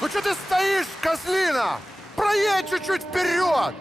Ну что ты стоишь, козлина? Проедь чуть-чуть вперед!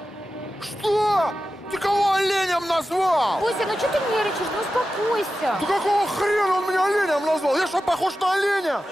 Что? Ты кого оленем назвал? Буся, ну что ты нервничаешь? Ну успокойся. Да какого хрена он меня оленем назвал? Я что, похож на оленя?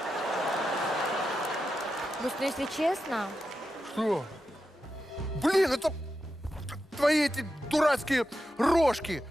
Бусь, ну если честно, Что? Блин, это твои эти дурацкие рожки.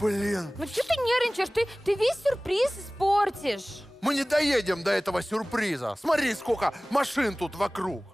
Блин, ну что ты нервничаешь? Ты, ты весь сюрприз испортишь. Мы не доедем до этого сюрприза. Смотри, сколько машин тут вокруг.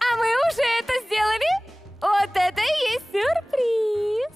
А мы уже это сделали. Вот это и есть сюрприз.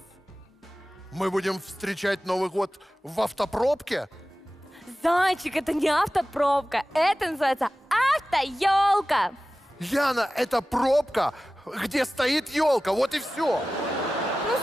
Мы будем встречать Новый год в автопробке? Зайчик, это не автопробка. Это называется автоелка. Яна, это пробка, где стоит елка, вот и все.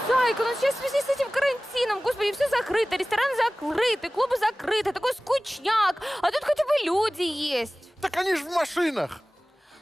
Зайка, ну сейчас в связи с этим карантином, господи, все закрыто, рестораны закрыты, клубы закрыты, такой скучняк. А тут хотя бы люди есть. Так они же в машинах.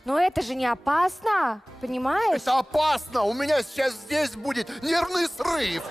Но это же не опасно, понимаешь? Это опасно. У меня сейчас здесь будет нервный срыв.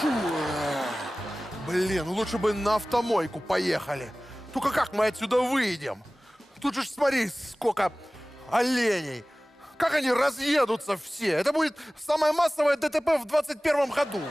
Фу. Блин, лучше бы на автомойку поехали. Только как мы отсюда выйдем? Тут же смотри, сколько оленей. Как они разъедутся все? Это будет самое массовое ДТП в 21 году.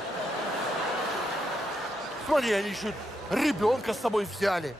Смотри, они еще ребенка с собой взяли.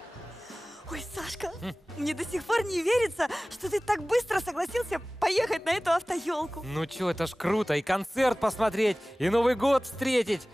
Ой, Сашка, мне до сих пор не верится, что ты так быстро согласился поехать на эту автоелку. Ну чё, это ж круто, и концерт посмотреть, и Новый год встретить.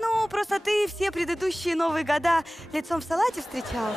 Ну, просто ты все предыдущие Новые года лицом в салате встречал.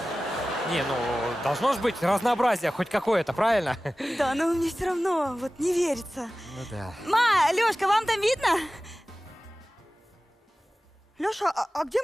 Не, ну, должно же быть разнообразие хоть какое-то, правильно? Да, но мне все равно вот не верится. Ну да. Ма, Лешка, вам там видно? Леша, а, а где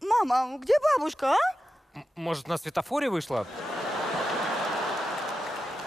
мама? Где бабушка, а? М- Может, на светофоре вышла?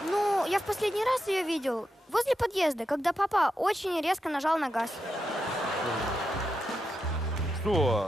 Ну, я в последний раз ее видел возле подъезда, когда папа очень резко нажал на газ. Что?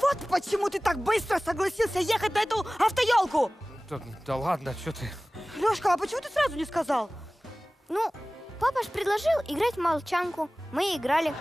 Вот, почему ты так быстро согласился ехать на эту автоелку? да, да ладно, что ты? Лешка, а почему ты сразу не сказал? Ну, папа ж предложил играть в молчанку. Мы играли.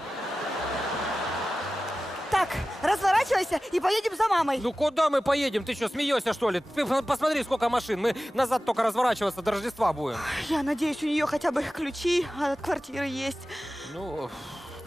Так, разворачивайся и поедем за мамой. Ну куда мы поедем? Ты что, смеешься, что ли? Ты посмотри, сколько машин. Мы назад только разворачиваться до Рождества будем. Я надеюсь, у нее хотя бы ключи от квартиры есть. Ну,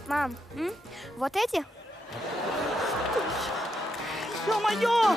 Мам, м? вот эти? Ё-моё!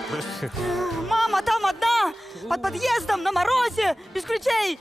Мама там одна, под подъездом, на морозе, без ключей.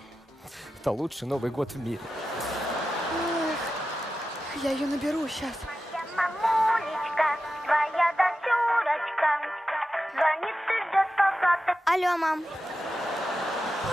это лучший Новый год в мире. Я ее наберу сейчас. Мамулечка, твоя дочурочка, звонит и ждет, пока ты Алло, мам.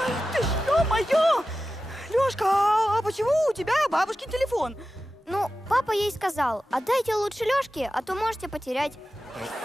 Ай, ты ж, ё-моё! Лёшка, а, а почему у тебя бабушкин телефон? Ну, папа ей сказал, отдайте лучше Лёшке, а то можете потерять.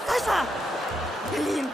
Саша! Блин,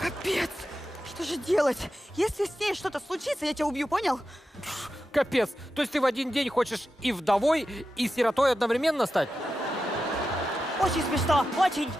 капец! Что же делать? Если с ней что-то случится, я тебя убью, понял? Капец. То есть ты в один день хочешь и вдовой, и сиротой одновременно стать? Очень смешно, очень.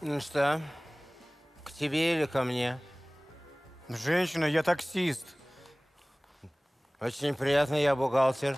Ну что, к тебе или ко мне? Женщина, я таксист. Очень приятно, я бухгалтер.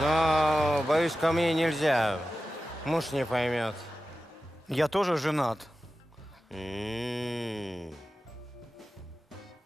Но, боюсь, ко мне нельзя. Муж не поймет. Я тоже женат. М.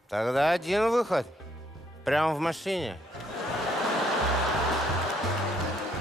Тогда один выход. Прямо в машине.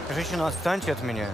Женщина, отстаньте от меня.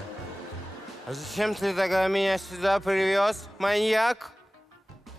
А зачем ты тогда меня сюда привез, маньяк?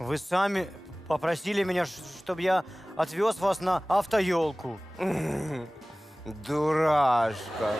Вы сами попросили меня, чтобы я отвез вас на автоелку. Дурашка.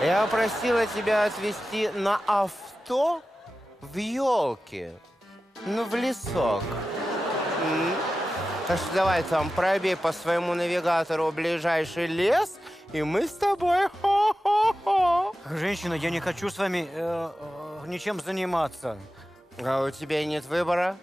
Я просила тебя отвезти на авто в елке. Ну, в лесок. Так что давай там пробей по своему навигатору ближайший лес, и мы с тобой хо-хо-хо. Женщина, я не хочу с вами э, э, ничем заниматься. А у тебя нет выбора,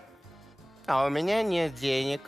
а у меня нет денег.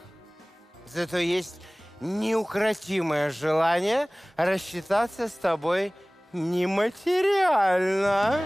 Зато есть неукротимое желание рассчитаться с тобой нематериально.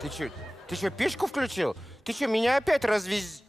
Ты что, ты что, печку включил? Ты что, меня опять развез...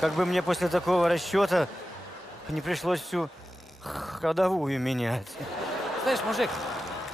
Как бы мне после такого расчета не пришлось всю ходовую менять. Знаешь, мужик,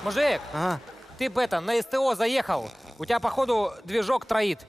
Мужик, Ага. ты бы это, на СТО заехал. У тебя, походу, движок троит.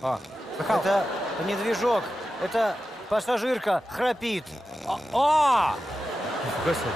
А, слыхал? Это не движок, это пассажирка храпит. А! Нифига себе.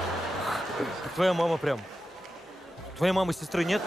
Как твоя мама прям. Твоей мамы сестры нет?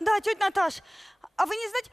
Да, тетя Наташ, а вы не знаете...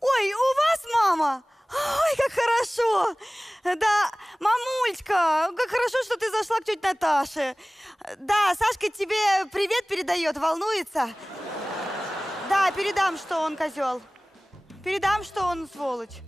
Ой, у вас мама? Ой, как хорошо. Да, мамулечка, как хорошо, что ты зашла к тете Наташе. Да, Сашка тебе привет передает, волнуется. Да, передам, что он козел. Передам, что он сволочь.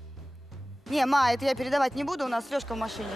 Не, ма, это я передавать не буду, у нас Лешка в машине.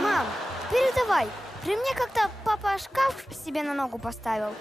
Мам, передавай. При мне как-то папа шкаф себе на ногу поставил.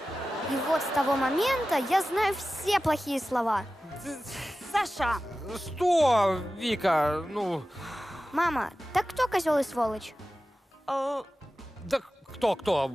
И вот с того момента я знаю все плохие слова. Саша, Что, Вика? Ну, Мама, так кто козел и сволочь? э, да кто, кто?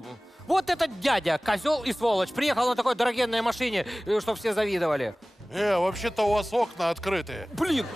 Вот этот дядя, козел и сволочь, приехал на такой дорогенной машине, чтобы все завидовали. Э, вообще-то у вас окна открытые. Блин,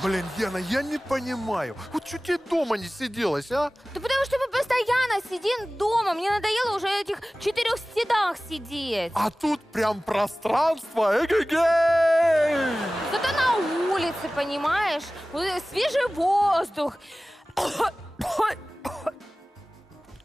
Блин, Яна, я не понимаю. Вот что тебе дома не сиделось, а? Да потому что постоянно сидим дома. Мне надоело уже в этих четырех стенах сидеть. А тут прям пространство. Эгегей! Зато на улице, понимаешь? Вот Свежий воздух.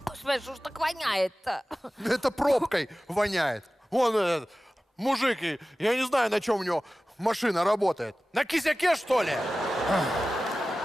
Господи, что ж так воняет-то? Это пробкой воняет. Вон этот мужик, и я не знаю, на чем у него машина работает. На кисяке, что ли?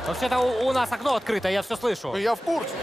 вообще-то у, у нас окно открыто, я все слышу. Я в курсе.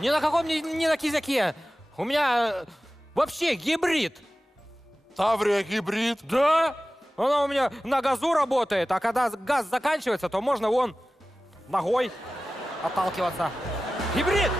Ни на каком, ни, ни на кизяке. У меня э, вообще гибрид. Таврия гибрид. Да? Она у меня на газу работает, а когда газ заканчивается, то можно вон ногой отталкиваться. Гибрид!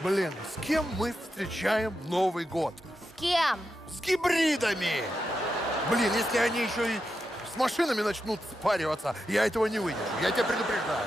Блин, с кем мы встречаем Новый год? С кем? С гибридами! Блин, если они еще и с машинами начнут спариваться, я этого не выдержу. Я тебя предупреждаю.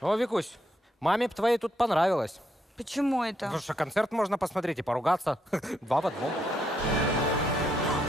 О, Викусь, маме б твоей тут понравилось. почему это? Потому что концерт можно посмотреть и поругаться. Два в одном.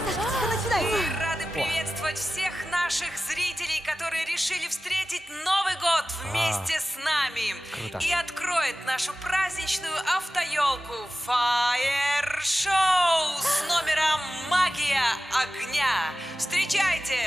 Начинается. Рады приветствовать всех наших зрителей, которые решили встретить Новый год вместе с нами. круто. И откроет нашу праздничную автоелку Fire Show с номером «Магия огня». Встречайте!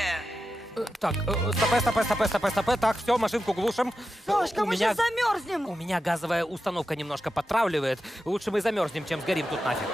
Э, Так, э, стопэ, стопэ, стопэ, стопэ, стопэ. Так, все, машинку глушим. Сашка, у мы меня, сейчас замерзнем. у меня газовая установка немножко подтравливает. Лучше мы замерзнем, чем сгорим тут нафиг.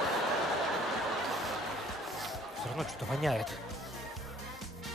Все равно что-то воняет.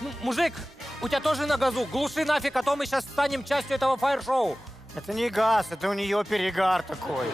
М- мужик, у тебя тоже на газу. Глуши нафиг, а то мы сейчас станем частью этого фаер-шоу. Это не газ, это у нее перегар такой.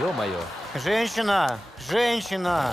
Ё-моё. Женщина, женщина,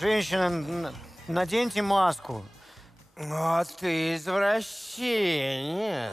женщина, наденьте маску. А ты извращенец.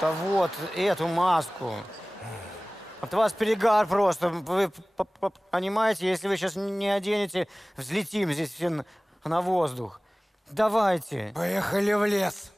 Да вот, эту маску. От вас перегар просто. Вы понимаете, если вы сейчас не оденете, взлетим здесь все на, на воздух. Давайте. Поехали в лес.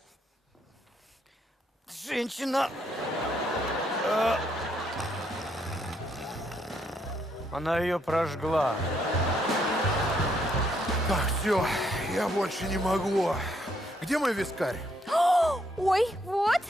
Женщина. Э. Она ее прожгла. Так, все, я больше не могу. Где мой вискарь? Ой, вот.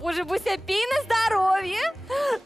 Боже, Буся, пей на здоровье.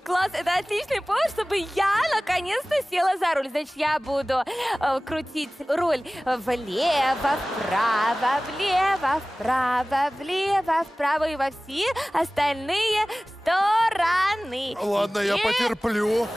Класс, это отличный повод, чтобы я наконец-то села за руль. Значит, я буду э, крутить руль влево, вправо, влево, вправо, влево, вправо и во все остальные стороны. Ладно, я потерплю.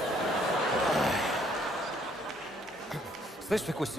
Слышь, Викусь,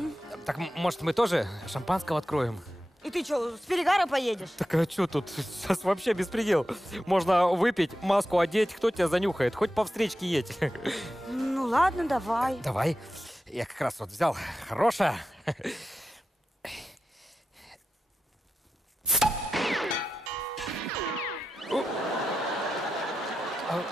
так может мы тоже шампанского откроем? И ты что, с перегара поедешь? Так а что тут? Сейчас вообще беспредел. Можно выпить, маску одеть, кто тебя занюхает? Хоть по встречке едь. Ну ладно, давай. Давай. Я как раз вот взял. Хорошая.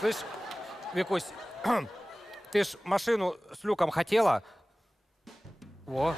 Слышь, Викусь, ты ж машину с люком хотела? Во.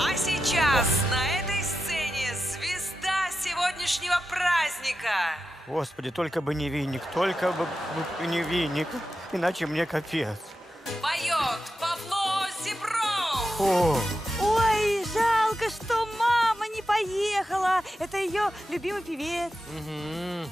А сейчас Во. на этой сцене звезда сегодняшнего праздника. Господи, только бы не веник, только бы, не веник, иначе мне капец. Поет Павло Зебров. О. Ой, жалко, что мама не поехала. Это ее любимый певец. Угу.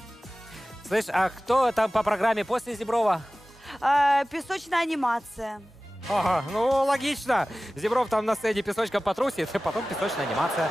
Слышь, а кто там по программе после Зеброва? А, песочная анимация. Ага, ну логично. Зебров там на сцене песочком потрусит, и потом песочная анимация.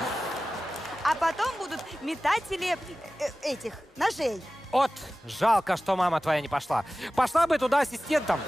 А потом будут метатели э, этих ножей. Вот, жалко, что мама твоя не пошла. Пошла бы туда ассистентом.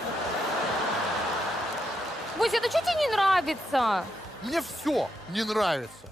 Буся, ну что тебе не нравится? Мне все не нравится.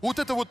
Вот это вот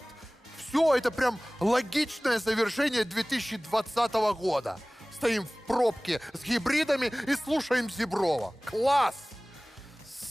все, это прям логичное завершение 2020 года. Стоим в пробке с гибридами и слушаем Зеброва. Класс!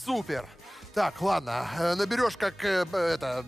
Супер! Так, ладно, э, наберешь, как э, это,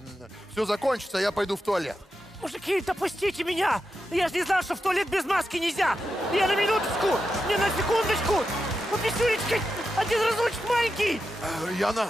все закончится, я пойду в туалет. Мужики, допустите меня! Я же не знал, что в туалет без маски нельзя! Я на минуточку! Не на секундочку! Ну, писюлечка, один разочек маленький! Э, Яна,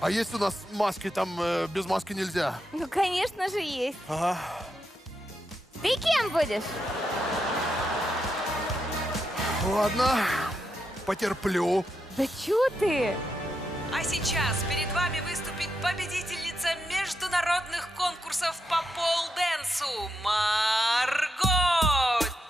а есть у нас маски там э, без маски нельзя? Ну, конечно же, есть. Ага. Ты кем будешь? Ладно, потерплю. Да чё ты? А сейчас перед вами выступит победительница международных конкурсов по пол-дэнсу Марго!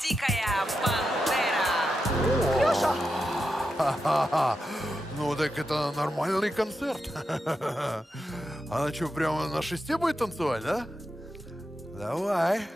Дикая пантера! Ха-ха-ха. Ну так это нормальный концерт. Она что, прямо на шесте будет танцевать, да? Давай.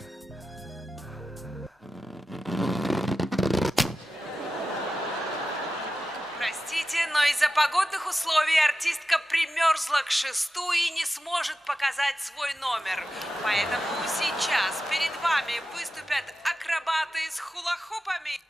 Погодных условий артистка примерзла к шесту и не сможет показать свой номер. Поэтому сейчас перед вами выступят акробаты с хулахупами.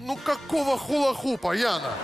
Ну какого хула-хупа, Яна?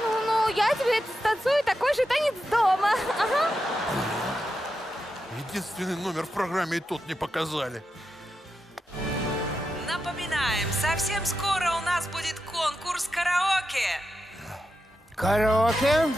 Ну, ну, я тебе станцую такой же танец дома. Ага. Единственный номер в программе и тут не показали. Напоминаем, совсем скоро у нас будет конкурс караоке. Караоке.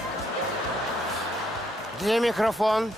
Где микрофон?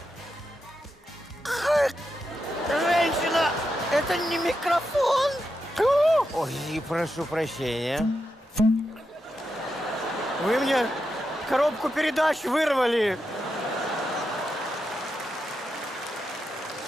Женщина, это не микрофон. Ой, прошу прощения. Вы мне коробку передач вырвали.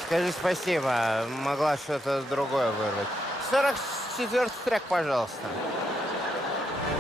Скажи спасибо, могла что-то другое вырвать. 44 трек, пожалуйста.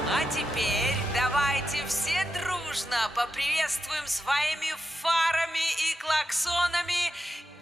А теперь давайте все дружно поприветствуем своими фарами и клаксонами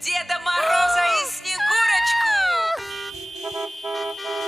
Деда Мороза и Снегурочку!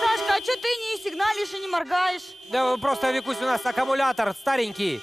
Сашка, а что ты не сигналишь и не моргаешь? Да просто, Викусь, у нас аккумулятор старенький.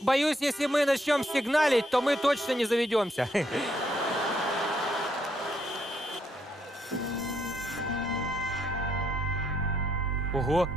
Боюсь, если мы начнем сигналить, то мы точно не заведемся. Ого.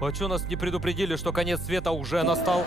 А что нас не предупредили, что конец света уже настал?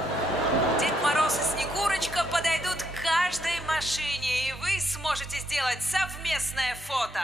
Дед Мороз и Снегурочка подойдут к каждой машине, и вы сможете сделать совместное фото.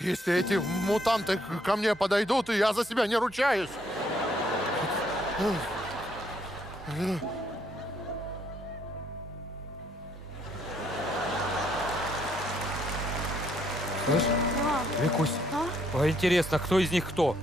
Если эти мутанты ко мне подойдут, и я за себя не ручаюсь. Слышь, Викусь, а интересно, кто из них кто?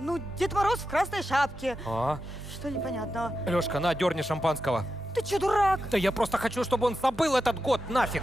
Ну, Дед Мороз в красной шапке. А? Что непонятного? Лешка, на, дерни шампанского. Ты что, дурак? Да я просто хочу, чтобы он забыл этот год, нафиг.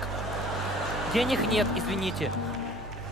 Денег нет, извините.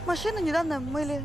Машину недавно мыли.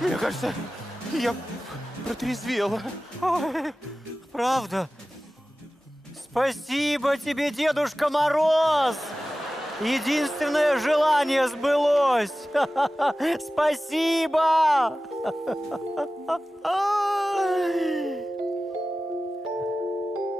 Мне кажется, я протрезвела. Ой, правда. Спасибо тебе, Дедушка Мороз! Единственное желание сбылось! Спасибо!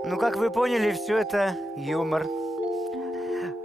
Ну, как вы поняли, все это юмор.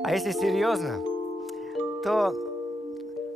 А если серьезно, то,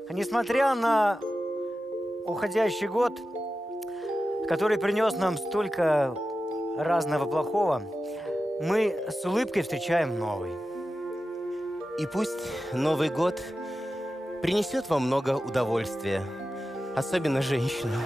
несмотря на уходящий год, который принес нам столько разного плохого, мы с улыбкой встречаем новый. И пусть Новый год принесет вам много удовольствия. Особенно женщинам.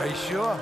А еще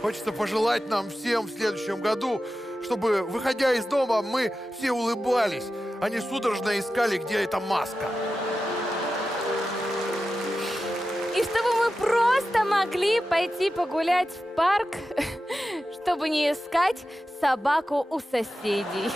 хочется пожелать нам всем в следующем году, чтобы, выходя из дома, мы все улыбались, а не судорожно искали, где эта маска. Могли пойти погулять в парк, чтобы не искать собаку у соседей.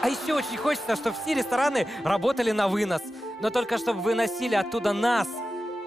А еще очень хочется, чтобы все рестораны работали на вынос. Но только чтобы выносили оттуда нас,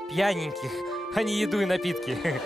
пьяненьких, а не еду и напитки.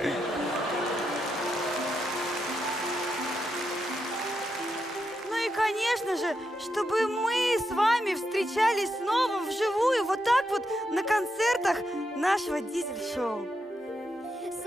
Ну и, конечно же, чтобы мы с вами встречались снова вживую, вот так вот на концертах нашего дизель-шоу.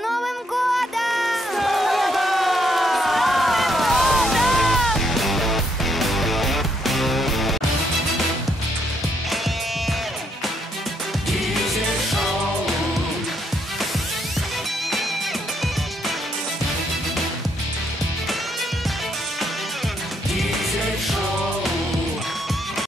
Новым годом!